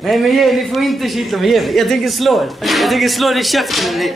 Nej men ge, ni får inte kittla mig. Jag tänker slå er. Jag tänker slå er i käften om ni,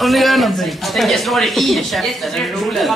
om ni gör någonting. Jag tänker slå dig i käften, det är roligt.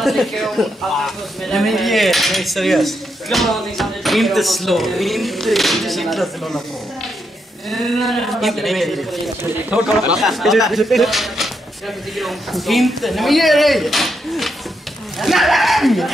Nej men ge, nej seriöst. Inte slå, inte, inte kittla till på. Inte mer. Kolla, kolla. Inte, nej men ge dig! Nej!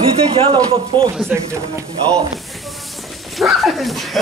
Ni tänker alla hoppa på mig säkert. Ja.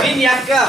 Min jacka!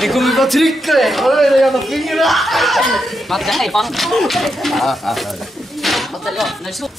Ni kommer bara trycka dig! Kolla era jävla fingrar! Matte, nej fan. Matte, ja, när du slår.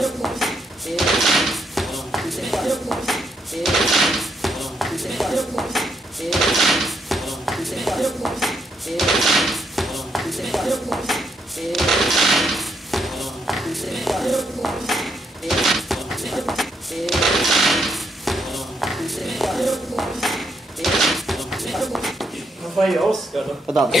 Vad fan gör Oskar då? Vad dansar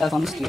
Jag fan styr.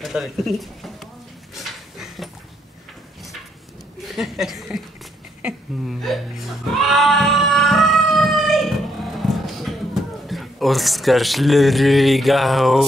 Vänta lite. Oskars luriga och...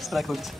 Sådär coolt.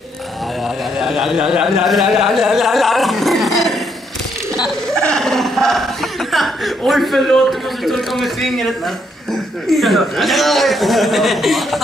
Oj förlåt, du måste torka med fingret men.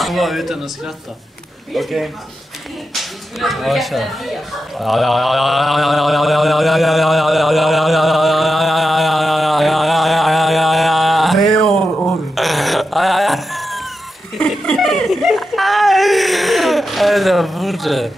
Hon var utan att skratta. Okej. Okay. Varsågod. Tre år ung. Eller borde.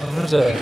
Borde.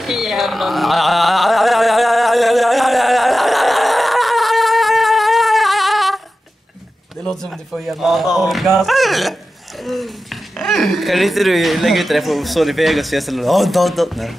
Det låter som du får jävla orgasm. Kan inte du lägga ut det där på Sony Vegas så jag ställer oh, da, da. Nej.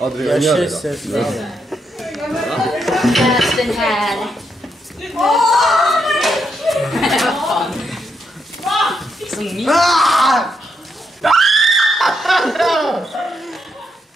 Adrian, gör det då. kysser. den här.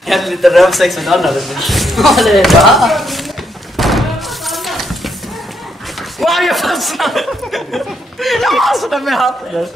Jag hade lite rövsex med andra. Ja, det är bra. Wow, jag fastnade! Jag fastnade med hatten.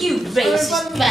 You racist man.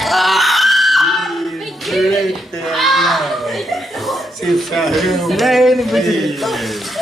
Nej, ni får inte